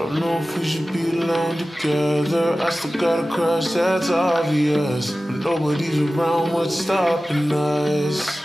if we should be alone together. I still got a crush that's obvious. Nobody's around, what's stopping us?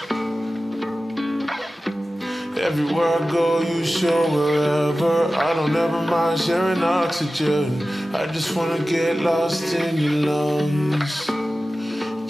Everywhere I go, you show wherever. I don't ever mind sharing oxygen. I just wanna get lost in your lungs.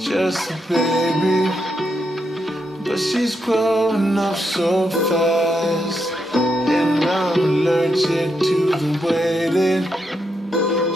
Just a baby, but she's growing up so fast. And I'm allergic to the waiting.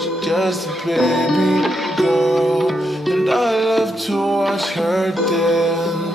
She's just a baby girl, and I love to watch her dance.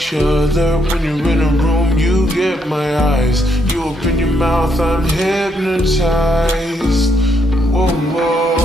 Each other. When you're in a room, you get my eyes. You open your mouth, I'm hypnotized. Whoa, whoa.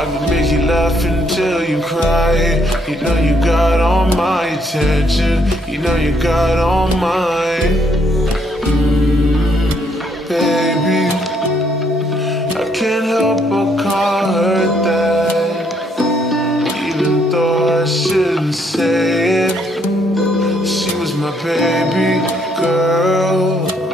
I can make you laugh until you cry. You know you got all my attention. You know you got all mine. Mm,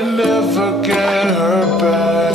Might never get her back,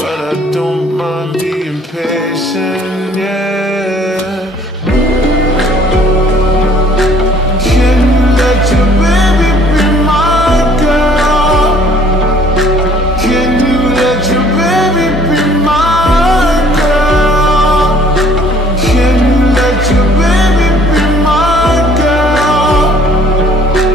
but I don't mind being patient,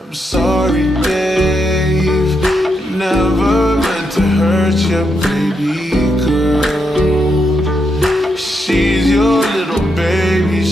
I'm sorry, Dave. Never meant to hurt your baby girl. She's your little baby.